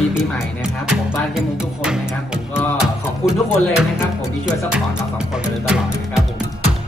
ดีปีใหม่นะครับผมบ้านเจมุงทุกคนนะครับ ผมก็ขอบคุณทุกคนเลยนะครับ ผมที่ช่วยซัพพอร์ตเราสองคนมาโดยตลอดนะครับผม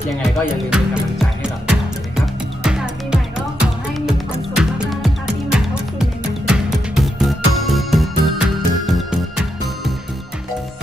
ยังไงก็อย่าลืมเป็นกำลังใจให้เราตลอดเลยนะครับจากปีใหม่ก็ขอให้มีความสุขมากๆนะคะปีใหม่พบสิ่งใหม่ๆเลย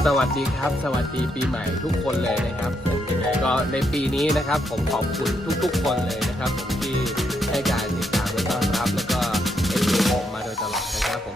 สวัสดีครับ สวัสดีปีใหม่ทุกคนเลยนะครับผมยังไงก็ในปีนี้นะครับ ผมขอบคุณทุกๆ คนเลยนะครับ ผมที่ให้การ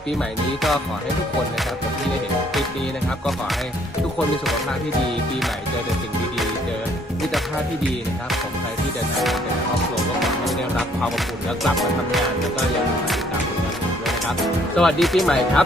ปีใหม่นี้ก็ขอให้ทุกคนนะครับผมที่ได้เห็นคลิปนี้นะครับ ก็ขอให้ทุกคนมีสุขภาพที่ดี ปีใหม่เจอแต่สิ่งดีๆเจอมิตรภาพที่ดีนะครับผมใครที่เดินทางมาเป็นครอบครัวก็ขอให้ได้รับความอบอุ่นแล้วกลับมาทำงานแล้วก็อย่าลืมติดตามผลงานผมด้วยนะครับ สวัสดีปีใหม่ครับ